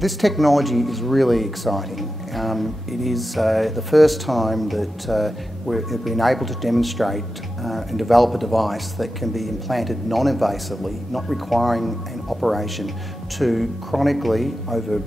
This technology is really exciting. Um, it is uh, the first time that uh, we've been able to demonstrate uh, and develop a device that can be implanted non-invasively, not requiring an operation, to chronically, over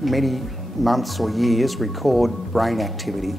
many months or years, record brain activity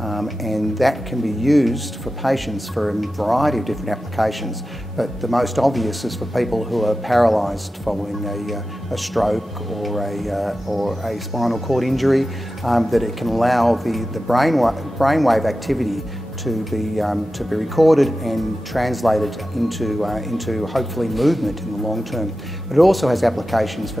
um, and that can be used for patients for a variety of different applications. But the most obvious is for people who are paralysed following a, uh, a, stroke or a, uh, or a spinal cord injury, um, that it can allow the, the brain brainwave activity to be, um, to be recorded and translated into, uh, into hopefully movement in the long term. But it also has applications for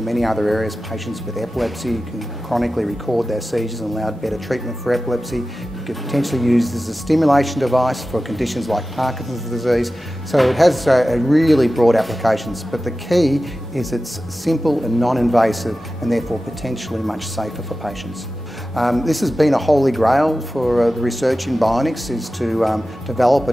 many other areas. Patients with epilepsy can chronically record their seizures and allow better treatment for epilepsy. It could potentially used as a stimulation device for conditions like Parkinson's disease. So it has uh, really broad applications, but the key is it's simple and non-invasive and therefore potentially much safer for patients. Um, this has been a holy grail for uh, the research in bionics is to um, develop a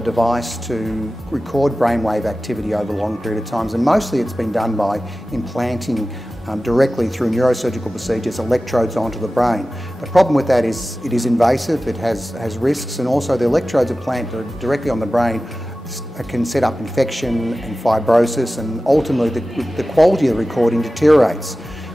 device to record brainwave activity over a long period of times and mostly it's been done by implanting um, directly through neurosurgical procedures electrodes onto the brain. The problem with that is it is invasive, it has, has risks and also the electrodes are planted directly on the brain can set up infection and fibrosis and ultimately the, the quality of the recording deteriorates.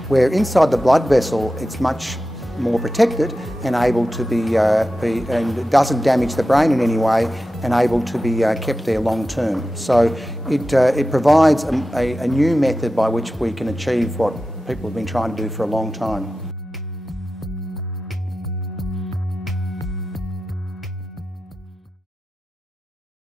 Where inside the blood vessel it's much more protected and able to be, uh, be and doesn't damage the brain in any way and able to be uh, kept there long term. So it, uh, it provides a, a, a new method by which we can achieve what people have been trying to do for a long time.